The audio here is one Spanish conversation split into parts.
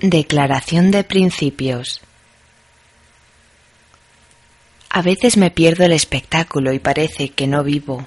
Declaración de principios. A veces me pierdo el espectáculo y parece que no vivo,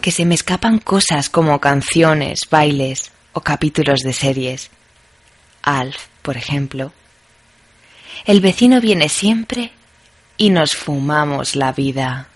que se me escapan cosas como canciones, bailes o capítulos de series. Alf, por ejemplo. El vecino viene siempre y nos fumamos la vida.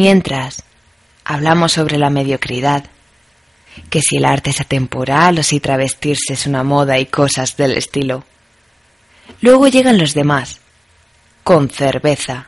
Mientras, hablamos sobre la mediocridad, que si el arte es atemporal o si travestirse es una moda y cosas del estilo. Luego llegan los demás, con cerveza,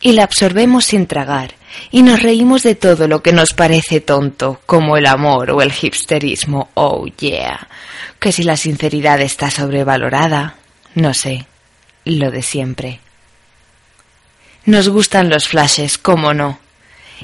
y la absorbemos sin tragar, y nos reímos de todo lo que nos parece tonto, como el amor o el hipsterismo, oh yeah, que si la sinceridad está sobrevalorada, no sé, lo de siempre. Nos gustan los flashes, cómo no,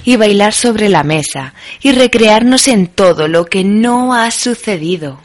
y bailar sobre la mesa, y recrearnos en todo lo que no ha sucedido.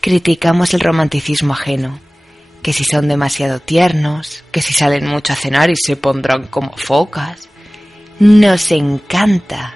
Criticamos el romanticismo ajeno, que si son demasiado tiernos, que si salen mucho a cenar y se pondrán como focas. Nos encanta.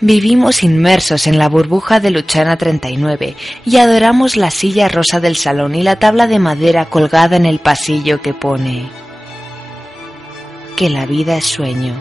Vivimos inmersos en la burbuja de Luchana 39 y adoramos la silla rosa del salón y la tabla de madera colgada en el pasillo que pone que la vida es sueño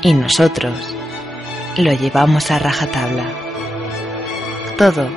y nosotros lo llevamos a rajatabla. Todo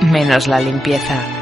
menos la limpieza.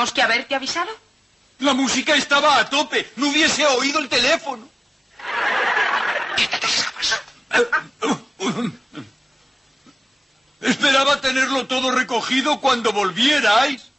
¿Teníamos que haberte avisado? La música estaba a tope. No hubiese oído el teléfono. Esperaba tenerlo todo recogido cuando volvierais.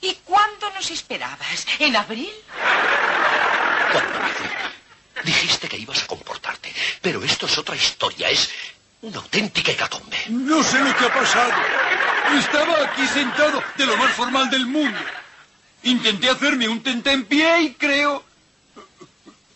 ¿Y cuándo nos esperabas? ¿En abril? Cuando dijiste que ibas a comportarte. Pero esto es otra historia. Es una auténtica hecatombe. No sé lo que ha pasado. Estaba aquí sentado, de lo más formal del mundo. Intenté hacerme un tente en pie y creo...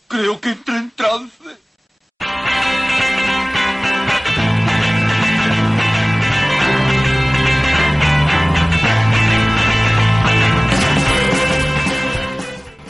Creo que entré en trance.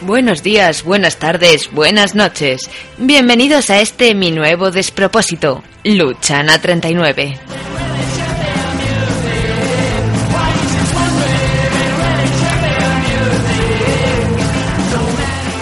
Buenos días, buenas tardes, buenas noches. Bienvenidos a este mi nuevo despropósito, Luchana 39.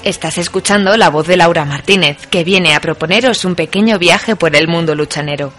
Estás escuchando la voz de Laura Martínez, que viene a proponeros un pequeño viaje por el mundo luchanero.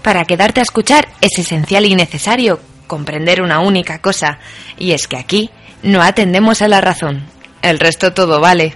Para quedarte a escuchar es esencial y necesario comprender una única cosa, y es que aquí no atendemos a la razón. El resto todo vale.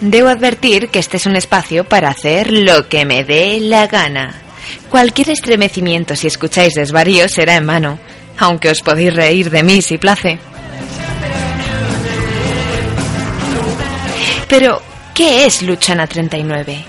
Debo advertir que este es un espacio para hacer lo que me dé la gana. Cualquier estremecimiento si escucháis desvaríos será en mano, aunque os podéis reír de mí si place. Pero, ¿qué es Luchana 39?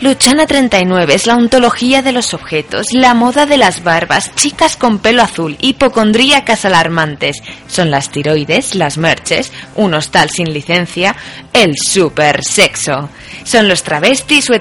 Luchana 39 es la ontología de los objetos, la moda de las barbas, chicas con pelo azul, hipocondríacas alarmantes. Son las tiroides, las merches, un hostal sin licencia, el super sexo. Son los travestis o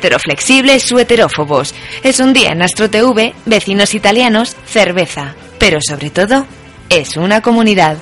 heterófobos. Es un día en Astro TV, vecinos italianos, cerveza. Pero sobre todo, es una comunidad.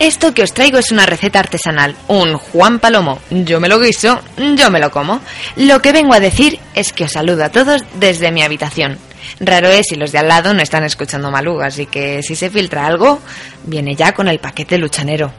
Esto que os traigo es una receta artesanal, un Juan Palomo. Yo me lo guiso, yo me lo como. Lo que vengo a decir es que os saludo a todos desde mi habitación. Raro es si los de al lado no están escuchando Malú, así que si se filtra algo, viene ya con el paquete luchanero.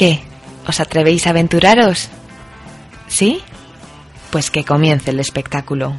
¿Qué? ¿Os atrevéis a aventuraros? ¿Sí? Pues que comience el espectáculo.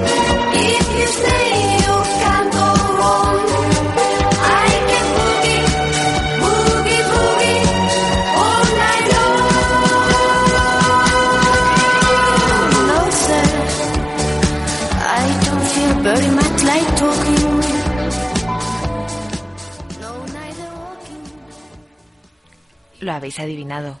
Habéis adivinado.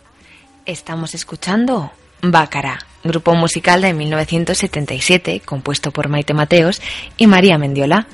Estamos escuchando Bácara, grupo musical de 1977, compuesto por Maite Mateos y María Mendiola.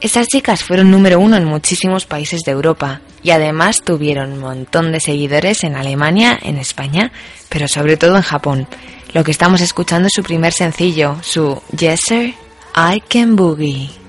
Esas chicas fueron número uno en muchísimos países de Europa y además tuvieron un montón de seguidores en Alemania, en España, pero sobre todo en Japón. Lo que estamos escuchando es su primer sencillo, su Yes Sir, I Can Boogie.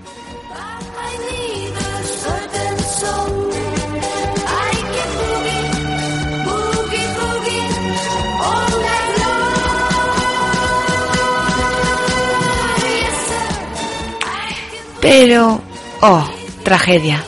Pero, oh, tragedia.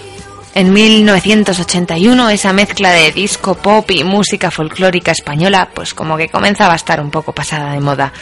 En 1981 esa mezcla de disco pop y música folclórica española pues como que comenzaba a estar un poco pasada de moda.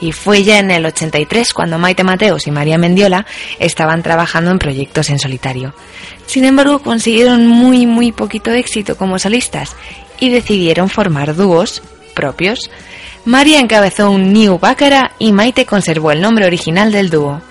Y fue ya en el 83 cuando Maite Mateos y María Mendiola estaban trabajando en proyectos en solitario. Sin embargo consiguieron muy muy poquito éxito como solistas y decidieron formar dúos propios. María encabezó un New Bácara y Maite conservó el nombre original del dúo.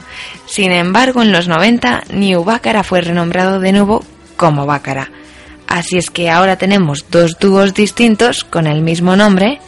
Sin embargo, en los 90, New Bácara fue renombrado de nuevo como Bácara. Así es que ahora tenemos dos dúos distintos con el mismo nombre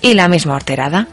y la misma horterada.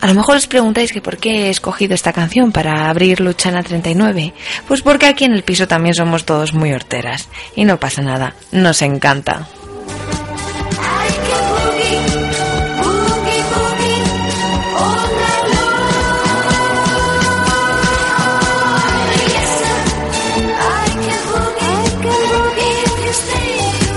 A lo mejor os preguntáis que por qué he escogido esta canción para abrir Luchana 39. Pues porque aquí en el piso también somos todos muy horteras. Y no pasa nada, nos encanta.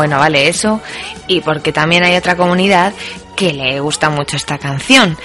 Bueno, vale, eso. Y porque también hay otra comunidad que le gusta mucho esta canción.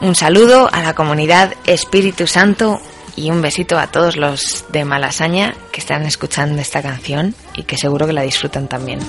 Un saludo a la comunidad Espíritu Santo y un besito a todos los de Malasaña que están escuchando esta canción y que seguro que la disfrutan también.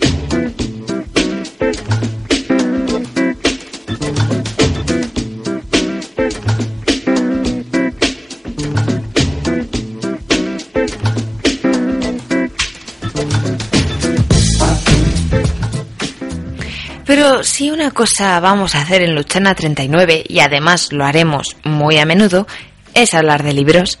Pero si una cosa vamos a hacer en Luchana 39, y además lo haremos muy a menudo, es hablar de libros.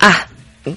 Ah,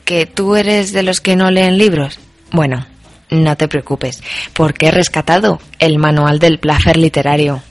¿que tú eres de los que no leen libros? Bueno, no te preocupes, porque he rescatado el manual del placer literario.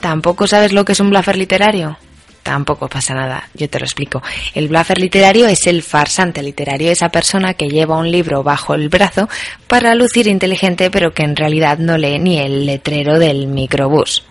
¿Tampoco sabes lo que es un blafer literario? Tampoco pasa nada, yo te lo explico. El bluffer literario es el farsante literario, esa persona que lleva un libro bajo el brazo para lucir inteligente pero que en realidad no lee ni el letrero del microbús.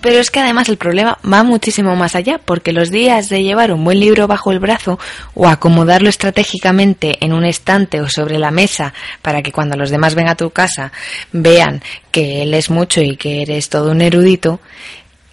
Pero es que además el problema va muchísimo más allá, porque los días de llevar un buen libro bajo el brazo o acomodarlo estratégicamente en un estante o sobre la mesa para que cuando los demás vengan a tu casa vean que él es mucho y que eres todo un erudito,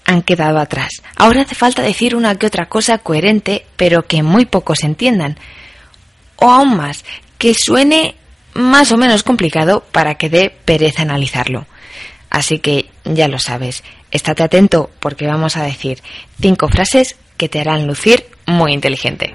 han quedado atrás. Ahora hace falta decir una que otra cosa coherente, pero que muy pocos entiendan. O aún más, que suene más o menos complicado para que dé pereza analizarlo. Así que ya lo sabes, estate atento porque vamos a decir cinco frases que te harán lucir muy inteligente.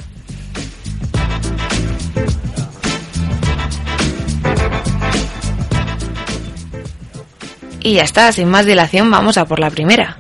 Y ya está, sin más dilación, vamos a por la primera.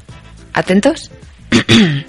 ¿Atentos?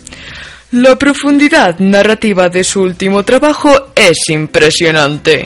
La profundidad narrativa de su último trabajo es impresionante.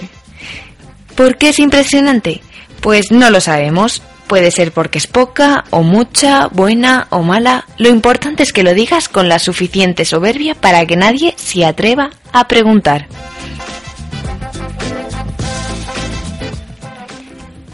¿Por qué es impresionante? Pues no lo sabemos, Puede ser porque es poca o mucha, buena o mala. Lo importante es que lo digas con la suficiente soberbia para que nadie se atreva a preguntar.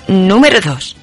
Número 2.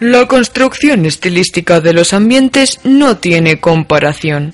La construcción estilística de los ambientes no tiene comparación.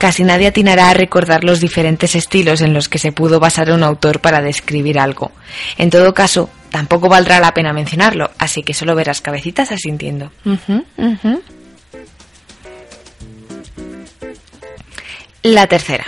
Casi nadie atinará a recordar los diferentes estilos en los que se pudo basar un autor para describir algo. En todo caso, tampoco valdrá la pena mencionarlo, así que solo verás cabecitas asintiendo. La tercera.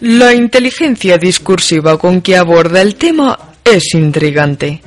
La inteligencia discursiva con que aborda el tema es intrigante.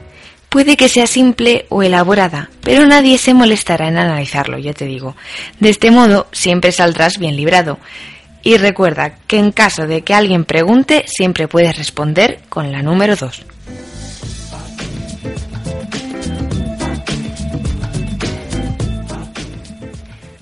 Puede que sea simple o elaborada, pero nadie se molestará en analizarlo, ya te digo. De este modo siempre saldrás bien librado. Y recuerda que en caso de que alguien pregunte, siempre puedes responder con la número 2.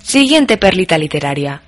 Siguiente perlita literaria.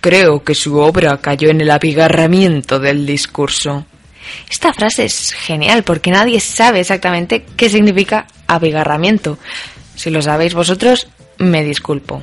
Creo que su obra cayó en el abigarramiento del discurso. Esta frase es genial porque nadie sabe exactamente qué significa abigarramiento. Si lo sabéis vosotros, me disculpo.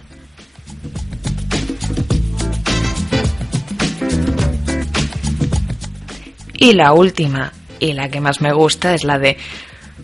Y la última, y la que más me gusta, es la de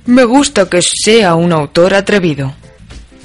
Me gusta que sea un autor atrevido.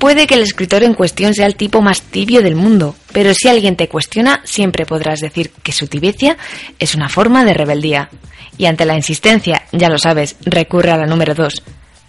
Puede que el escritor en cuestión sea el tipo más tibio del mundo, pero si alguien te cuestiona, siempre podrás decir que su tibieza es una forma de rebeldía. Y ante la insistencia, ya lo sabes, recurre a la número dos.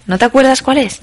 ¿No te acuerdas cuál es?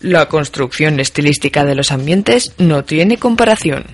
La construcción estilística de los ambientes no tiene comparación.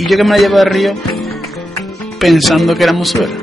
Y yo que me la llevo de río pensando que era musuela.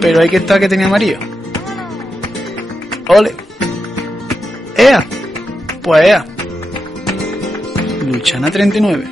Pero hay que estar que tenía amarillo. Ole. Ea. Pues ea. Luchana 39.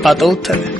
Para todos ustedes.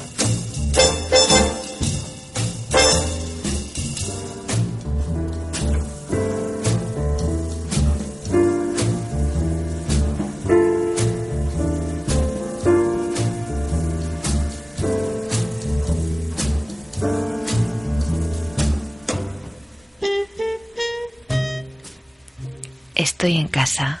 Estoy en casa.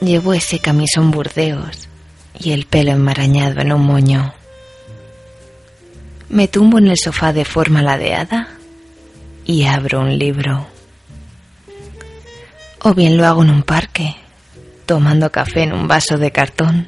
Llevo ese camisón burdeos y el pelo enmarañado en un moño. Me tumbo en el sofá de forma ladeada y abro un libro. O bien lo hago en un parque, tomando café en un vaso de cartón.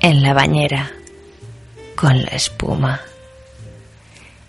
En la bañera, con la espuma.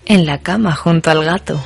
En la cama junto al gato.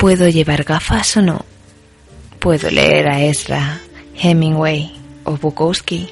¿Puedo llevar gafas o no? Puedo leer a Ezra, Hemingway o Bukowski.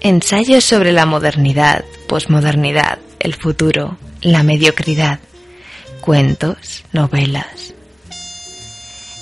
Ensayos sobre la modernidad, posmodernidad, el futuro, la mediocridad. Cuentos, novelas.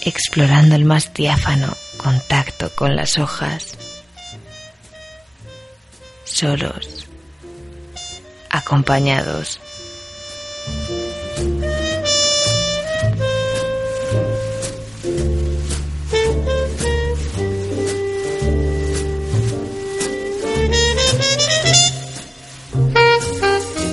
Explorando el más diáfano contacto con las hojas. Solos. Acompañados.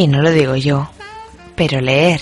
Y no lo digo yo, pero leer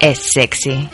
es sexy.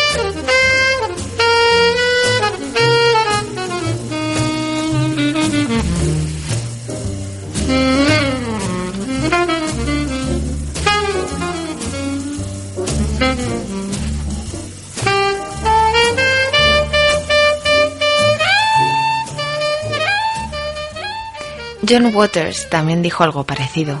John Waters también dijo algo parecido.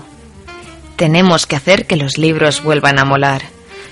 Tenemos que hacer que los libros vuelvan a molar.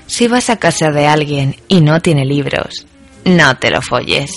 Si vas a casa de alguien y no tiene libros, no te lo folles.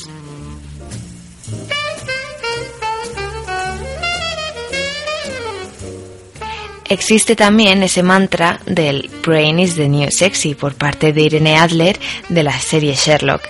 Existe también ese mantra del Brain is the New Sexy por parte de Irene Adler de la serie Sherlock,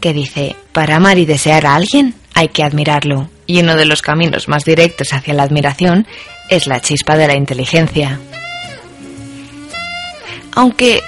que dice, para amar y desear a alguien hay que admirarlo, y uno de los caminos más directos hacia la admiración es la chispa de la inteligencia. Aunque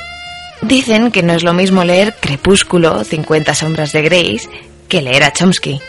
dicen que no es lo mismo leer Crepúsculo, 50 sombras de Grace, que leer a Chomsky.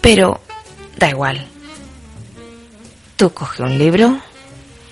Pero da igual. Tú coge un libro,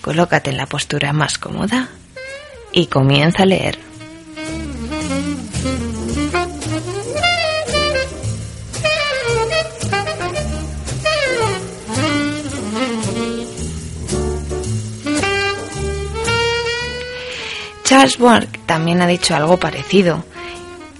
colócate en la postura más cómoda y comienza a leer. Borg también ha dicho algo parecido,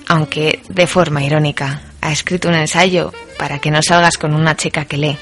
aunque de forma irónica. Ha escrito un ensayo para que no salgas con una chica que lee.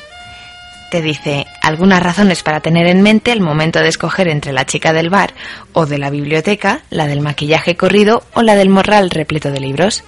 Te dice algunas razones para tener en mente al momento de escoger entre la chica del bar o de la biblioteca, la del maquillaje corrido o la del morral repleto de libros.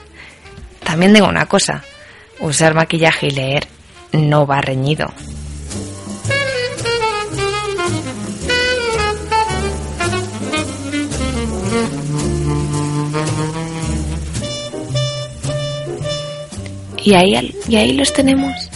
También digo una cosa, usar maquillaje y leer no va reñido. Y ahí, y ahí los tenemos.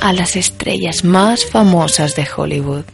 A las estrellas más famosas de Hollywood.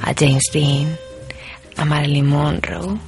A James Dean, a Marilyn Monroe.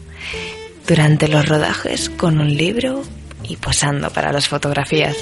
Durante los rodajes con un libro y posando para las fotografías.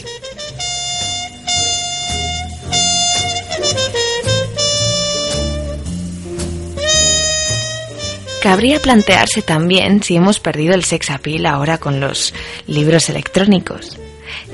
Cabría plantearse también si hemos perdido el sex appeal ahora con los libros electrónicos.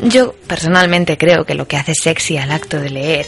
Yo personalmente creo que lo que hace sexy al acto de leer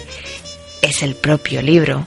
es el propio libro.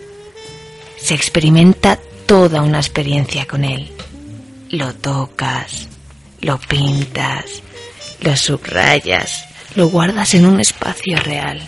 Se experimenta toda una experiencia con él. Lo tocas, lo pintas, lo subrayas, lo guardas en un espacio real.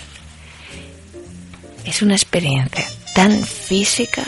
Es una experiencia tan física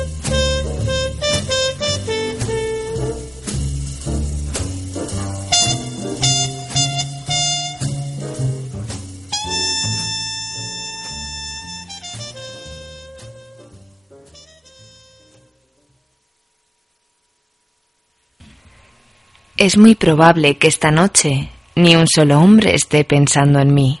Es muy probable que esta noche ni un solo hombre esté pensando en mí,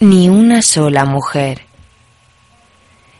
ni una sola mujer.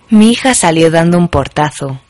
Mi hija salió dando un portazo.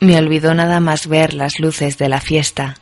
Me olvidó nada más ver las luces de la fiesta.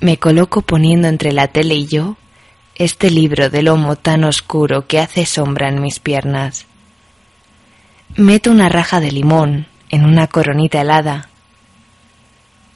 Me coloco poniendo entre la tele y yo este libro de lomo tan oscuro que hace sombra en mis piernas. Meto una raja de limón en una coronita helada.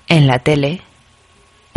En la tele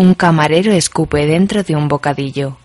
un camarero escupe dentro de un bocadillo.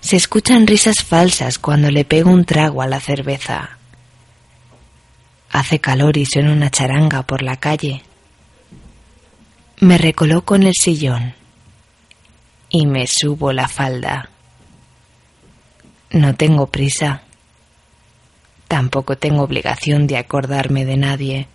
Se escuchan risas falsas cuando le pego un trago a la cerveza. Hace calor y suena una charanga por la calle. Me recoloco en el sillón y me subo la falda. No tengo prisa. Tampoco tengo obligación de acordarme de nadie.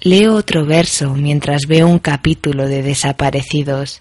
Leo otro verso mientras veo un capítulo de Desaparecidos.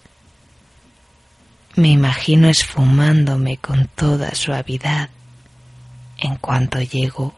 Me imagino esfumándome con toda suavidad en cuanto llego.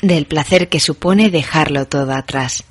Del placer que supone dejarlo todo atrás.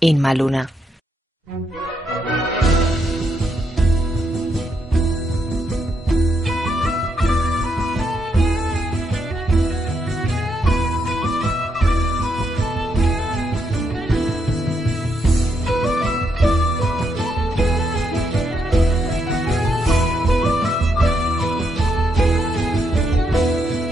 Inma Luna.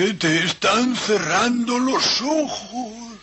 Se te están cerrando los ojos.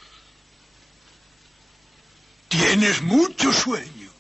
Tienes mucho sueño.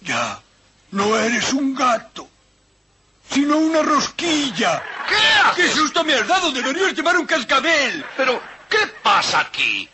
Ya, no eres un gato, sino una rosquilla. ¿Qué haces? ¡Qué susto me has dado! Deberías llevar un cascabel. Pero, ¿qué pasa aquí?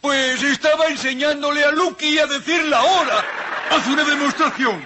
Pues estaba enseñándole a Lucky a decir la hora. Haz una demostración.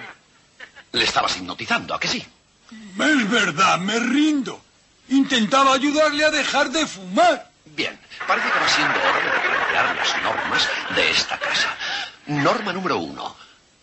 Le estabas hipnotizando, ¿a que sí? Es verdad, me rindo. Intentaba ayudarle a dejar de fumar. Bien, parece que va siendo hora de replantear las normas de esta casa. Norma número uno.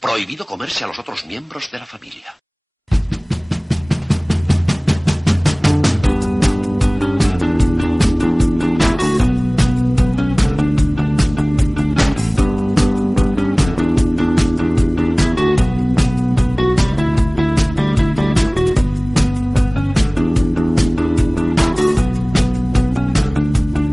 Prohibido comerse a los otros miembros de la familia.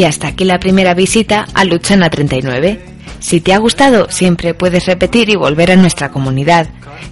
Y hasta aquí la primera visita a Luchana 39. Si te ha gustado, siempre puedes repetir y volver a nuestra comunidad.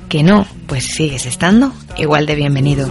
Que no, pues sigues estando igual de bienvenido.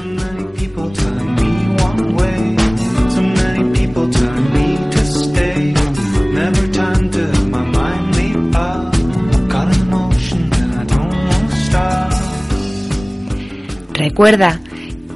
Recuerda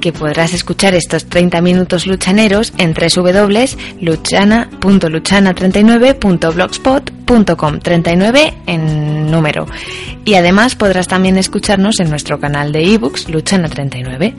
que podrás escuchar estos 30 minutos luchaneros en www.luchana.luchana39.blogspot.com 39 en número. Y además podrás también escucharnos en nuestro canal de ebooks Luchana 39.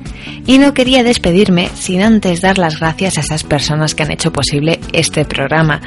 Y no quería despedirme sin antes dar las gracias a esas personas que han hecho posible este programa.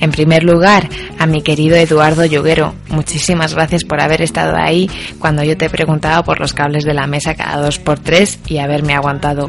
En primer lugar, a mi querido Eduardo Lloguero, muchísimas gracias por haber estado ahí cuando yo te preguntaba por los cables de la mesa cada dos por tres y haberme aguantado.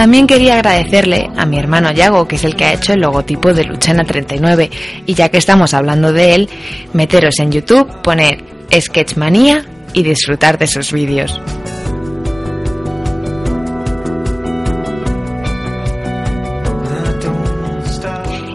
También quería agradecerle a mi hermano Yago, que es el que ha hecho el logotipo de Luchana 39. Y ya que estamos hablando de él, meteros en YouTube, poner Sketchmanía y disfrutar de sus vídeos.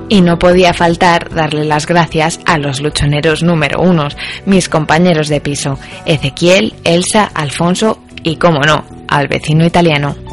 Y no podía faltar darle las gracias a los luchoneros número unos, mis compañeros de piso, Ezequiel, Elsa, Alfonso y, como no, al vecino italiano.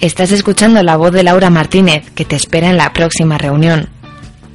Estás escuchando la voz de Laura Martínez, que te espera en la próxima reunión.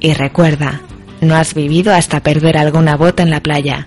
Y recuerda, no has vivido hasta perder alguna bota en la playa.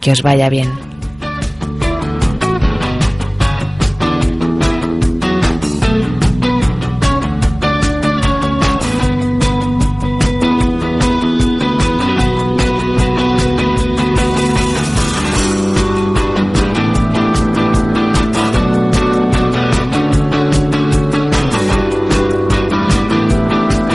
Que os vaya bien.